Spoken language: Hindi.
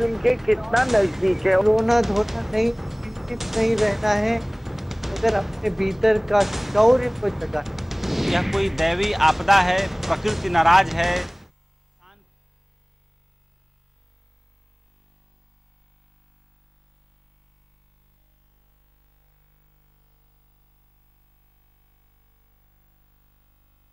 के कितना नज़दीक है? रोना धोना नहीं नहीं रहना है। अगर अपने भीतर का शौर्य को जगा यह कोई दैवी आपदा है प्रकृति नाराज़ है